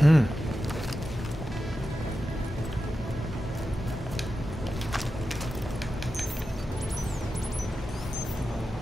Hmm.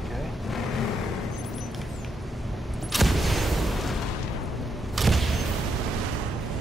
Okay.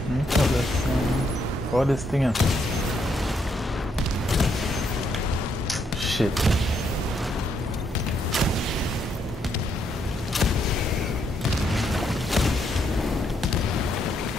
Hmm, what this, um, what this thing is? Shit.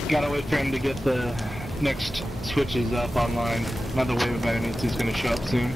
Gotta wait for him to get the next switches up online. Another wave of enemies is gonna show up soon.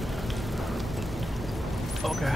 Okay.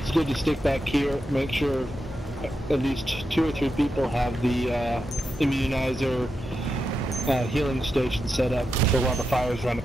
It's good to stick back here, make sure at least two or three people have the uh, immunizer uh, healing station set up for while the fire's running.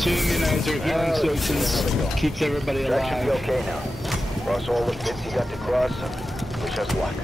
Two immunizer healing keeps everybody That should be alive. okay now. Cross all the bits you got to cross and wish us luck.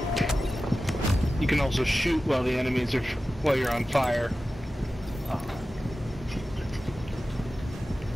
You can also shoot while the enemies are while you're on fire.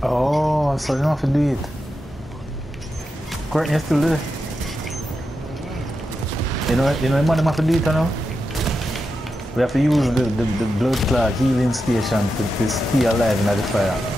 Oh, so you don't have to do it. Correct, you still do it. You know, you know, man, them have to do it now. We have to use the, the, the blood clot healing station to, to stay alive in the fire.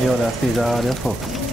Yo, that stage already fuck.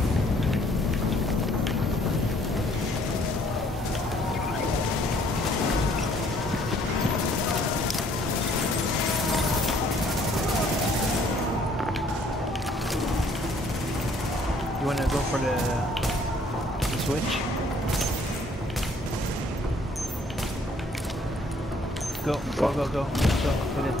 go. Let's go. Get it.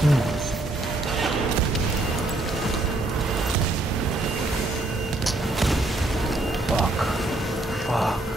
Hmm. Fuck. Fuck.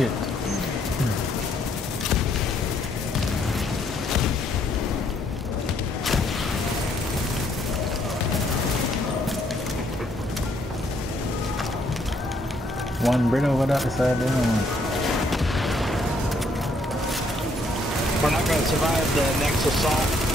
Shit. One bread over that side there. We're not going to survive the next assault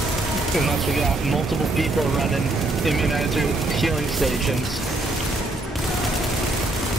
unless we got multiple people running immunizer healing stations.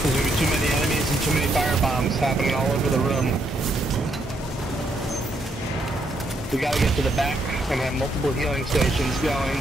There's going to be too many enemies and too many fire bombs happening all over the room. We got to get to the back and have multiple healing stations going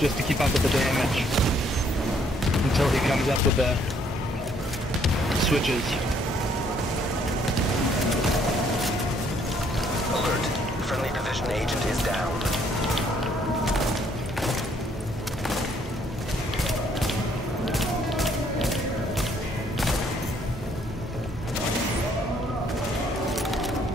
just to keep up with the damage until he comes up with the switches. Alert. Friendly division agent is down.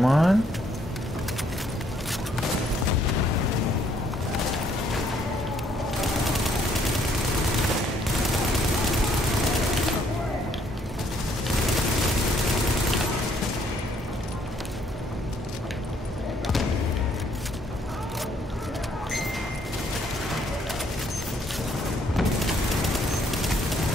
Come on.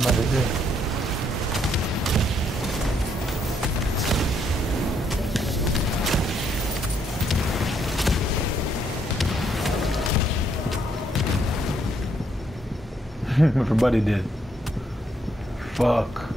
Somebody did. Everybody did. Fuck.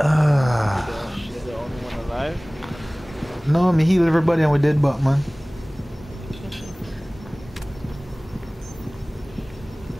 Ah. She's the only one alive. No, heal everybody and we dead back, man.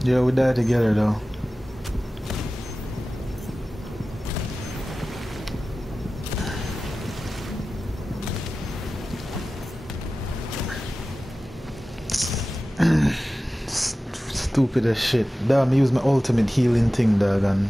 Yeah, we died together though. Stupid as shit. Damn, use my ultimate healing thing, dog, and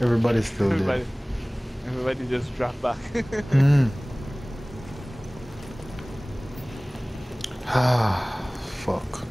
everybody's still Everybody, dead. everybody just dropped back. Mm. Ah, fuck.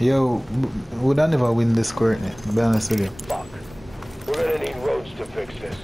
Yo, w- would I never win this Courtney? To be honest with you. Fuck. We're gonna need roads to fix this.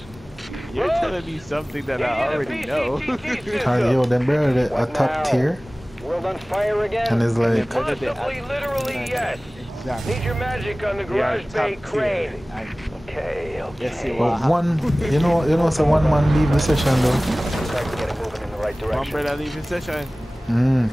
You're telling me something that I already know. PCT system. Yo, them brother the- a What top now? tier, World on fire again? and it's like, Possibly, literally, yes. Exactly. Need your magic on the We are garage bay top crane. tier. I- Okay, okay. Yes, you but are. one, you know, you know, so one man leave the session though. Looks like we're getting moving in the right One direction. brother leaving session. Mm.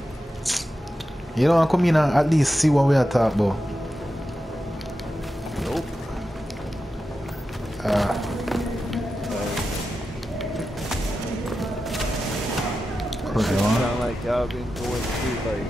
You know, I come in and at least see what we are talking about. Nope. Ah. Could you want? Sound like y'all been going through like.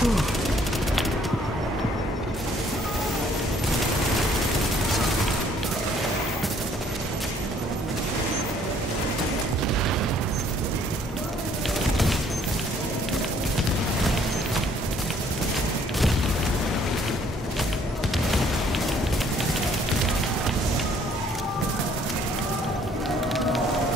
An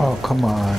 Oh, come on.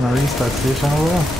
Now restart station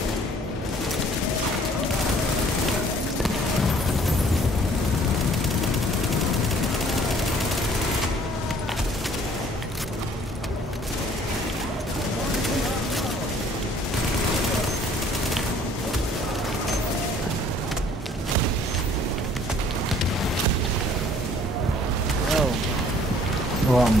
Um,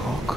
fuck.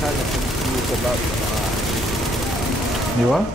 kind of confused about the mod. You what?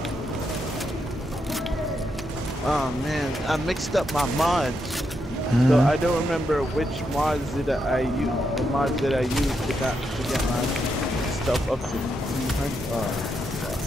Oh man, I mixed up my mods. Mm-hmm. So I don't remember which mods did I use. The mods that I used to, got, to get my stuff up to 200. Oh, fuck.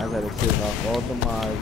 I gotta take off all the mods.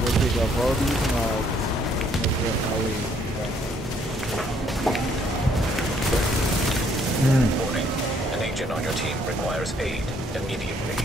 Gotta take off all these mods. and get my way back. Warning. An agent on your team requires aid immediately.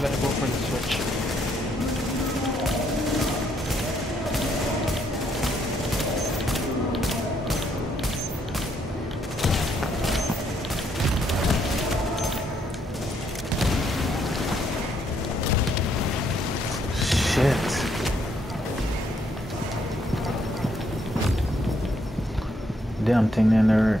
Damn thing in there.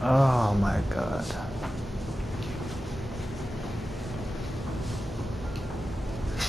Oh my god.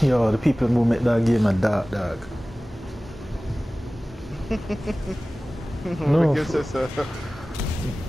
Yo, the people who make that game a dark dog. No, Gives us a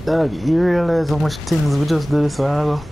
Dog, you realize how much things we just did this while ago?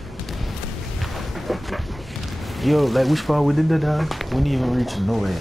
Yo, like which part we did the dog? We didn't even reach nowhere.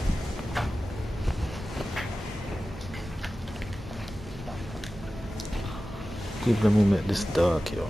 Keep the movement this dark, yo.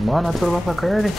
Man, I thought about already.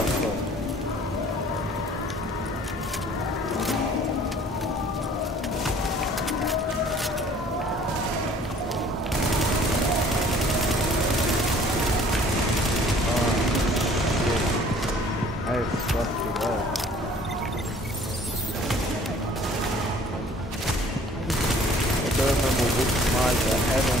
Which mods I had on.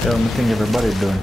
Oh think everybody's doing.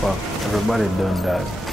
Fuck, everybody doing that.